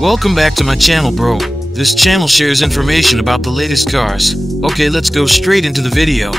Welcome back to my channel, bro. This channel shares information about the latest cars. Okay, let's go straight into the video.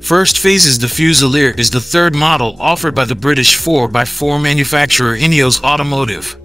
First Phases the Fusilier is the third model offered by the British 4x4 manufacturer Ineos Automotive.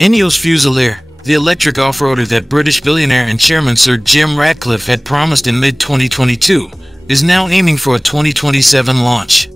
Ineos Fusilier, the electric off-roader that British billionaire and chairman Sir Jim Ratcliffe had promised in mid-2022, is now aiming for a 2027 launch.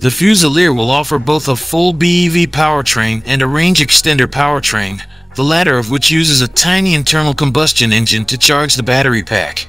The Fusilier will offer both a full BEV powertrain and a range extender powertrain, the latter of which uses a tiny internal combustion engine to charge the battery pack.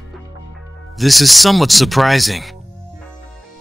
This is somewhat surprising.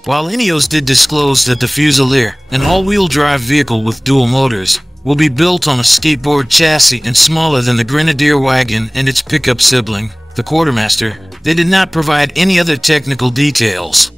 While Ineos did disclose that the Fusilier, an all-wheel drive vehicle with dual motors, will be built on a skateboard chassis and smaller than the Grenadier wagon and its pickup sibling, the Quartermaster, they did not provide any other technical details.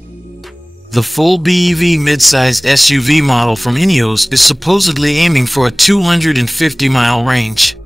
The full BEV midsize SUV model from Ineos is supposedly aiming for a 250-mile range.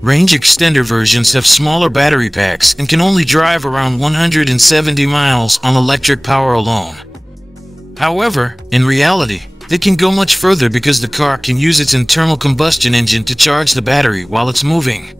Range extender versions have smaller battery packs and can only drive around 170 miles on electric power alone. However, in reality, they can go much further because the car can use its internal combustion engine to charge the battery while it's moving.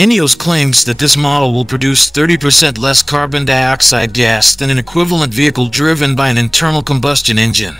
Ineos claims that this model will produce 30% less carbon dioxide gas than an equivalent vehicle driven by an internal combustion engine.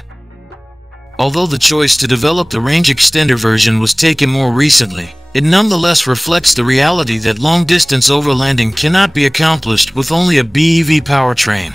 Although the choice to develop the range extender version was taken more recently, it nonetheless reflects the reality that long-distance overlanding cannot be accomplished with only a BEV powertrain.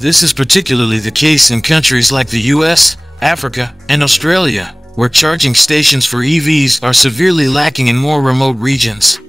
This is particularly the case in countries like the US, Africa, and Australia, where charging stations for EVs are severely lacking in more remote regions.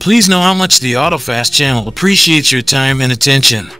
Please know how much the AutoFast channel appreciates your time and attention.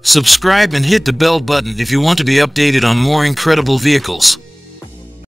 Subscribe and hit the bell button if you want to be updated on more incredible vehicles.